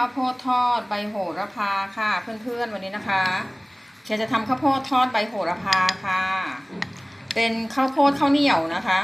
ข้าวโพดทอดใบโหระพาค่ะเพื่อนๆวันนี้นะคะเชียร์จะทำข้าวโพดทอดใบโหระพาค่ะ เป็นข้าวโพดข้าวเหนียวนะคะ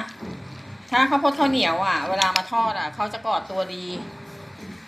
ถ้าข้าวโพดข้าวเหนียวอะ เวลามาทอดอะเขาจะกอดตัวดี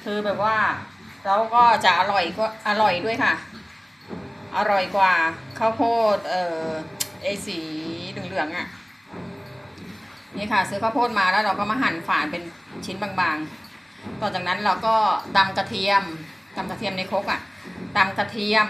คือแบบว่าแล้วก็จะอร่อยก็อร่อยด้วยค่ะ อร่อยกว่าข้าวโพดเอ่อไอสีเหลืองๆอะนี่ค่ะ ซื้อข้าวโพดมาแล้วเราก็มาหั่นฝานเป็นชิ้นบางๆ ต่อจากนั้นเราก็ตำกระเทียมตำกระเทียมในครกอะตำกระเทียม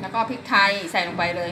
แล้วก็พริกไทยใส่ลงไปเลย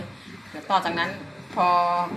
แล้วต่อจากนั้นพอ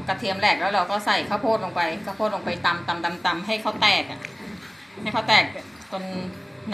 กระเทียมแหลกแล้วเราก็ใส่ข้าวโพดลงไปข้าวโพดลงไปตำตำตำตำให้เขาแตกอะให้เขาแตกจน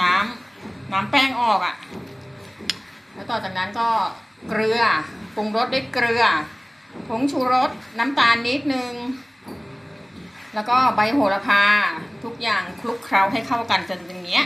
น้ำน้ำแป้งออกอะ แล้วต่อจากนั้นก็เกลือปรุงรสด้วยเกลือผงชูรสน้ำตาลนิดนึง แล้วก็ใบโหระพา ทุกอย่างคลุกเคล้าให้เข้ากันจนอย่างเงี้ย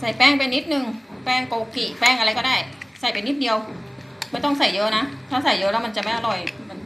ใส่แป้งไปนิดนึง แป้งโกกิ แป้งอะไรก็ได้ ใส่ไปนิดเดียว ไม่ต้องใส่เยอะนะ ถ้าใส่เยอะแล้วมันจะไม่อร่อย มัน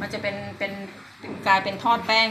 มันจะเป็นเป็นกลายเป็นทอดแป้ง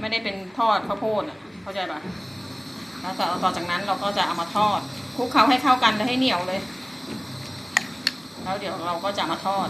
ไม่ได้เป็นทอดข้าวโพดอะเข้าใจปะแล้วแต่ต่อจากนั้นเราก็จะเอามาทอดคลุกเคล้าให้เข้ากันแล้วให้เหนียวเลย แล้วเดี๋ยวเราก็จะมาทอด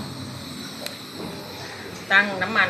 ตั้งน้ำมัน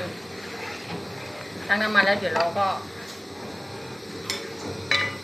ตั้งน้ำมันแล้วเดี๋ยวเราก็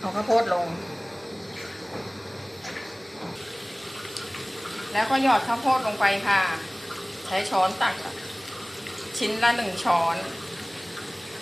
เอาข้าวโพดลง แล้วก็หยอดข้าวโพดลงไปค่ะ ใช้ช้อนตักชิ้นละหนึ่งช้อน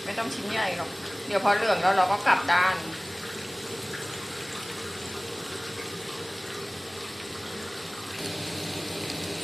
ไม่ต้องชิ้นใหญ่หรอก เดี๋ยวพอเหลืองแล้วเราก็กลับด้าน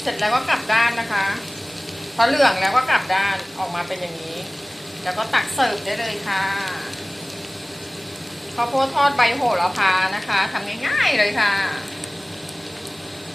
เสร็จแล้วก็กลับด้านนะคะ พอเหลืองแล้วก็กลับด้านออกมาเป็นอย่างนี้ แล้วก็ตักเสิร์ฟได้เลยค่ะ ข้าวโพดทอดใบโหระพานะคะทำง่ายๆเลยค่ะ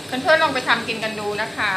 เพื่อนๆลองไปทำกินกันดูนะคะ